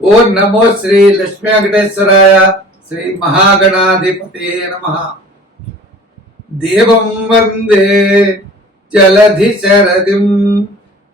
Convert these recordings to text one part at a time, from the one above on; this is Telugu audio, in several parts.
ఓం నమో శ్రీ లక్ష్మీ వెంకటేశ్వరాయ శ్రీ మహాగణాధిపతే నమ దేవం వందే జలధి శరదిం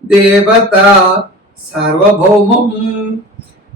దేవత సార్వభౌమం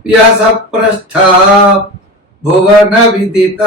వ్యాసప్రస్థ భువన విదిత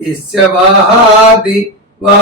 ఇస్య వాహాది వా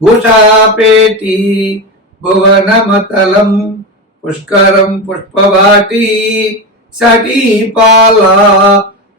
భూషాపేటి భువనమతలం పుష్కరం పుష్పవాటి సటీపాల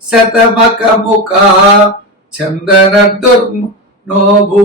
శతమకముఖ చందన దుర్నోభూ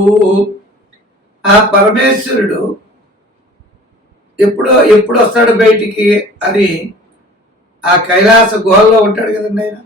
ఆ పరమేశ్వరుడు ఎప్పుడో ఎప్పుడు వస్తాడు బయటికి అని ఆ కైలాస గుహల్లో ఉంటాడు కదండి ఆయన.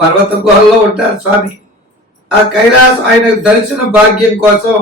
పర్వత గుహల్లో ఉంటారు స్వామి. ఆ కైలాసం ఆయన దర్శన భాగ్యం కోసం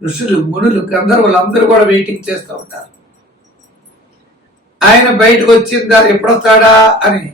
ఋషులు మునులు గంధర్వులు అందరూ కూడా వెయిటింగ్ చేస్తూ ఉంటారు. ఆయన బయటకు వచ్చిందా ఎప్పుడొస్తాడా అని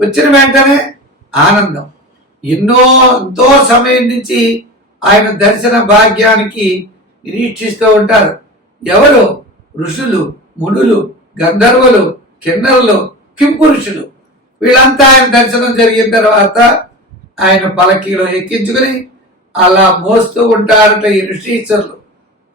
వచ్చిన వెంటనే ఆనందం. ఎన్నో ఎంతో సమయం నుంచి ఆయన దర్శన భాగ్యానికి నిరీక్షిస్తూ ఉంటారు. ఎవరు? ఋషులు మునులు గంధర్వులు కిన్నరులు కింపురుషులు. వీళ్ళంతా ఆయన దర్శనం జరిగిన తర్వాత ఆయన పలకీలో ఎక్కించుకుని అలా మోస్తూ ఉంటారట ఈ ఋషీశ్వరులు.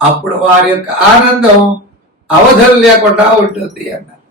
అప్పుడు వారి యొక్క ఆనందం అవధులు లేకుండా ఉంటుంది అన్నారు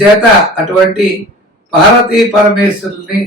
చేత అటువంటి పార్వతీ పరమేశ్వరుల్ని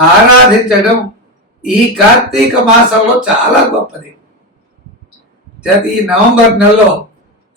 ఆరాధించడం ఈ కార్తీక మాసంలో చాలా గొప్పది. చేత ఈ నవంబర్ నెలలో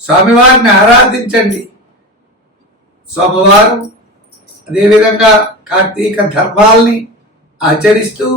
స్వామివారిని ఆరాధించండి. సోమవారం అదేవిధంగా కార్తీక ధర్మాల్ని ఆచరిస్తూ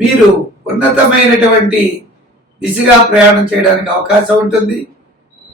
మీరు ఉన్నతమైనటువంటి దిశగా ప్రయాణం చేయడానికి అవకాశం ఉంటుంది.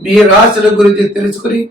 మీ రాశుల గురించి తెలుసుకుని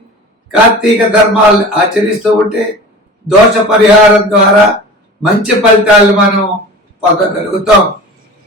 కార్తీక ధర్మాలను ఆచరిస్తూ ఉంటే దోష పరిహారం ద్వారా మంచి ఫలితాలను మనం పొందగలుగుతాం.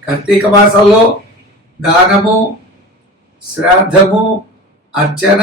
కార్తీక మాసంలో దానము శ్రాద్ధము అర్చన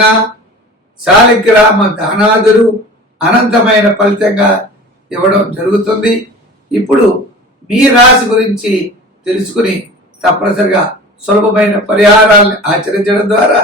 శాలిగ్రామ దానాదులు అనంతమైన ఫలితంగా ఇవ్వడం జరుగుతుంది. ఇప్పుడు మీ రాశి గురించి తెలుసుకుని తప్పనిసరిగా సులభమైన పరిహారాలను ఆచరించడం ద్వారా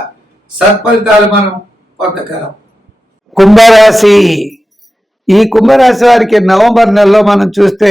సత్ఫలితాలు మనం పొందగలం. కుంభరాశి. ఈ కుంభరాశి వారికి నవంబర్ నెలలో మనం చూస్తే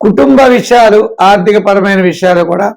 కుటుంబ విషయాలు ఆర్థిక పరమైన విషయాలు కూడా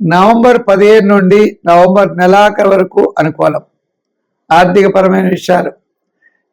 నవంబర్ పదిహేను నుండి నవంబర్ నెలాఖరు వరకు అనుకూలం. ఆర్థిక పరమైన విషయాలు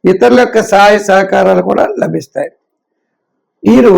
ఇతరుల యొక్క సహాయ సహకారాలు కూడా లభిస్తాయి. వీరు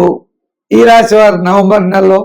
ఈ రాశి వారు నవంబర్ నెలలో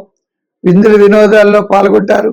విందులు వినోదాల్లో పాల్గొంటారు.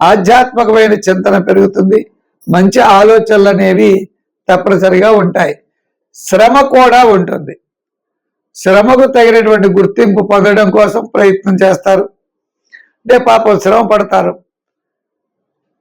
ఆధ్యాత్మికమైన చింతన పెరుగుతుంది. మంచి ఆలోచనలు అనేవి తప్పనిసరిగా ఉంటాయి. శ్రమ కూడా ఉంటుంది. శ్రమకు తగినటువంటి గుర్తింపు పొందడం కోసం ప్రయత్నం చేస్తారు. అంటే పాపం శ్రమ పడతారు.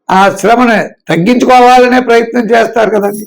ఆ శ్రమను తగ్గించుకోవాలనే ప్రయత్నం చేస్తారు కదండి.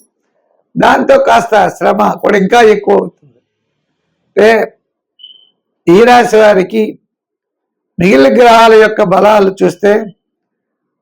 దాంతో కాస్త శ్రమ కూడా ఇంకా ఎక్కువ అవుతుంది. అంటే ఈ రాశి వారికి మిగిలిన గ్రహాల యొక్క బలాలు చూస్తే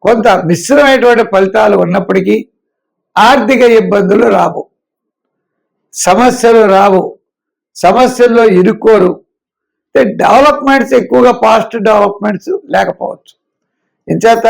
కొంత మిశ్రమైనటువంటి ఫలితాలు ఉన్నప్పటికీ ఆర్థిక ఇబ్బందులు రావు. సమస్యలు రావు. సమస్యల్లో ఇరుక్కోరు. అంటే డెవలప్మెంట్స్ ఎక్కువగా పాస్ట్ డెవలప్మెంట్స్ లేకపోవచ్చు. ఇంచేత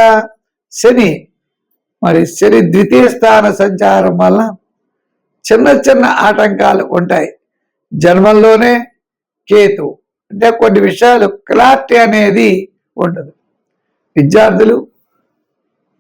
శని మరి శని ద్వితీయ స్థాన సంచారం వలన చిన్న చిన్న ఆటంకాలు ఉంటాయి. జన్మంలోనే కేతు అంటే కొన్ని విషయాలు క్లారిటీ అనేది ఉండదు. విద్యార్థులు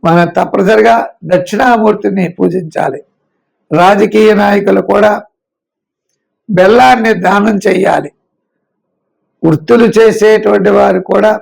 మనం తప్పనిసరిగా దక్షిణామూర్తిని పూజించాలి. రాజకీయ నాయకులు కూడా బెల్లాన్ని దానం చేయాలి వృత్తులు చేసేటువంటి వారు కూడా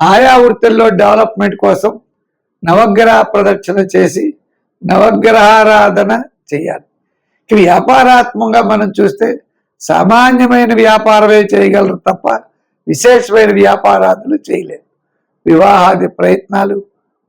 ఆయా వృత్తుల్లో డెవలప్మెంట్ కోసం నవగ్రహ ప్రదక్షిణ చేసి నవగ్రహారాధన చేయాలి ఇక్కడ వ్యాపారాత్మకంగా మనం చూస్తే సామాన్యమైన వ్యాపారమే చేయగలరు తప్ప విశేషమైన వ్యాపారాదులు చేయలేదు వివాహాది ప్రయత్నాలు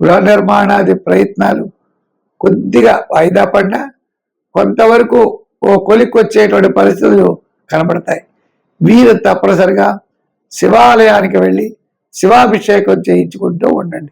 గృహ నిర్మాణాది ప్రయత్నాలు కొద్దిగా వాయిదా పడినా కొంతవరకు ఓ కొలిక్కొచ్చేటువంటి పరిస్థితులు కనబడతాయి. వీరు తప్పనిసరిగా శివాలయానికి వెళ్ళి శివాభిషేకం చేయించుకుంటూ ఉండండి.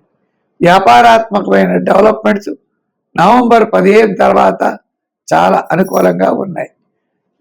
వ్యాపారాత్మకమైన డెవలప్మెంట్స్ నవంబర్ పదిహేను తర్వాత చాలా అనుకూలంగా ఉన్నాయి.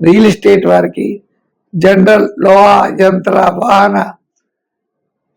రియల్ ఎస్టేట్ వారికి జనరల్ లోహ యంత్ర వాహన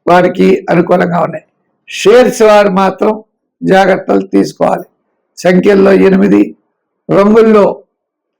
వారికి అనుకూలంగా ఉన్నాయి. షేర్స్ వారు మాత్రం జాగ్రత్తలు తీసుకోవాలి. సంఖ్యల్లో ఎనిమిది రంగుల్లో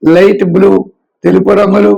లైట్ బ్లూ తెలుపు రంగులు.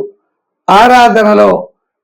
ఆరాధనలో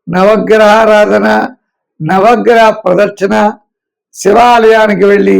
నవగ్రహారాధన నవగ్రహ ప్రదక్షిణ శివాలయానికి వెళ్ళి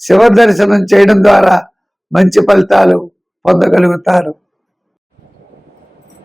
శివ దర్శనం చేయడం ద్వారా మంచి ఫలితాలు పొందగలుగుతారు.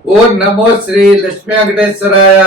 ఓం నమో శ్రీ లక్ష్మీ వెంకటేశ్వరాయ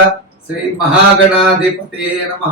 శ్రీ మహాగణాధిపతి నమ.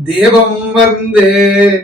देवं वंदे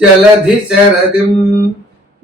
जलधिशरदिं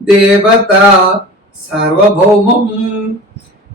देवता सार्वभौमं,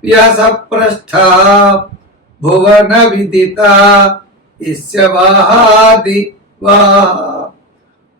व्यासप्रष्ठा, भुवनविदिता यस्य वाहादि वा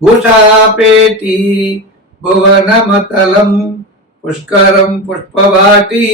भूषापेटी भुवनमतलं पुष्करं पुष्पवाटी,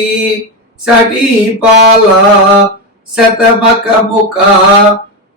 सटीपाला, शतमकमुखा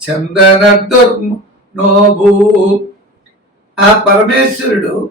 छन्दनदुर्म చందన ఆ పరమేశ్వరుడు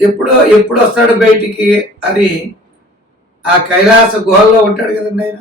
ఎప్పుడో ఎప్పుడు వస్తాడు బయటికి అని ఆ కైలాస గుహల్లో ఉంటాడు కదండి ఆయన.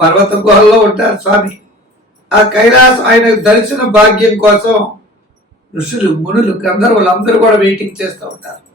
పర్వత గుహల్లో ఉంటారు స్వామి. ఆ కైలాసం ఆయన దర్శన భాగ్యం కోసం ఋషులు మునులు గంధర్వులు అందరూ కూడా వెయిటింగ్ చేస్తూ ఉంటారు.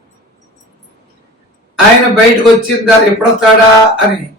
ఆయన బయటకు వచ్చిందా ఎప్పుడొస్తాడా అని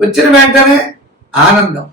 వచ్చిన వెంటనే ఆనందం.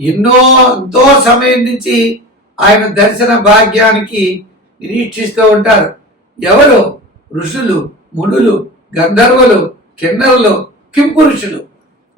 ఎన్నో ఎంతో సమయం నుంచి ఆయన దర్శన భాగ్యానికి నిరీక్షిస్తూ ఉంటారు. ఎవరు? ఋషులు మునులు గంధర్వులు కిన్నరులు కింపురుషులు.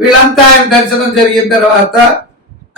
వీళ్ళంతా ఆయన దర్శనం జరిగిన తర్వాత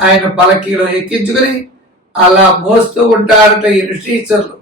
ఆయన పలకీలో ఎక్కించుకుని అలా మోస్తూ ఉంటారట ఈ ఋషీశ్వరులు.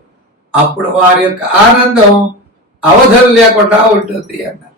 అప్పుడు వారి యొక్క ఆనందం అవధులు లేకుండా ఉంటుంది అన్నారు.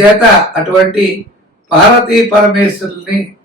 చేత అటువంటి పార్వతీ పరమేశ్వరుల్ని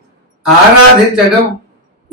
ఆరాధించడం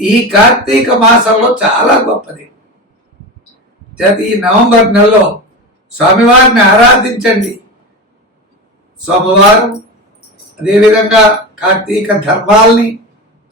ఈ కార్తీక మాసంలో చాలా గొప్పది. ఈ నవంబర్ నెలలో స్వామివారిని ఆరాధించండి. సోమవారం అదేవిధంగా కార్తీక ధర్మాల్ని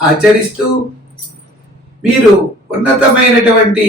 ఆచరిస్తూ మీరు ఉన్నతమైనటువంటి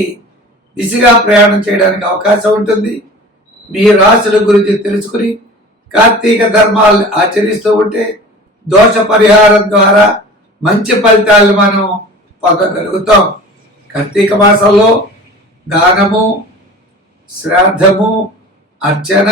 దిశగా ప్రయాణం చేయడానికి అవకాశం ఉంటుంది. మీ రాశుల గురించి తెలుసుకుని కార్తీక ధర్మాలు ఆచరిస్తూ ఉంటే దోష పరిహారం ద్వారా మంచి ఫలితాలు మనం పొందగలుగుతాం. కార్తీక మాసంలో దానము శ్రాద్ధము అర్చన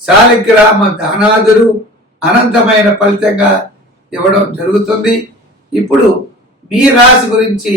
శాలిగ్రామ దానాదులు అనంతమైన ఫలితంగా ఇవ్వడం జరుగుతుంది. ఇప్పుడు మీ రాశి గురించి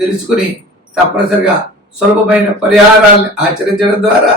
తెలుసుకుని తప్పనిసరిగా సులభమైన పరిహారాలను ఆచరించడం ద్వారా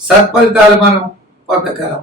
సత్ఫలితాలు మనం పొందగలం.